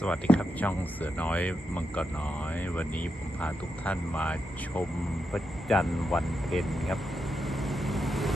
สวัสดีครับ ช่องเสือน้อยมังกรน้อย วันนี้ผมพาทุกท่านมาชมพระจันทร์วันเพ็ญครับ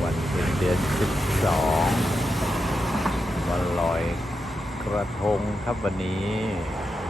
วันเพ็ญเดือนสิบสองวันลอยกระทงครับวันนี้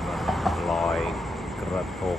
วันลอยกระทง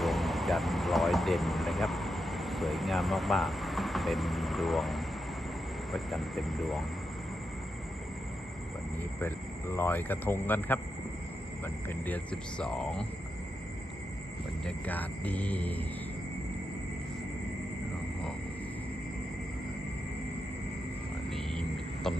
ดวงจันทร์ลอยเด่นเลยครับ สวยงามมากๆ เป็นดวงพระจันทร์เต็มดวง ไปลอยกระทงกันครับ มันเป็นเดือน 12 บรรยากาศดีอันนี้มีต้น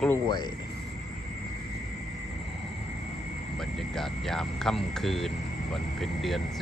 กล้วย บรรยากาศยามค่ำคืน วันเป็นเดือน 12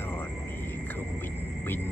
นอนมีเครื่อง บิน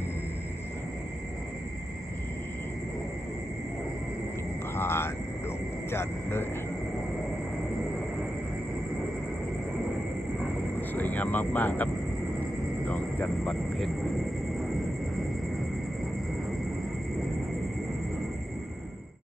บินผ่านดวงจันทร์ด้วย สวยงามมาก ๆ ครับดวงจันทร์บันเพ็ญ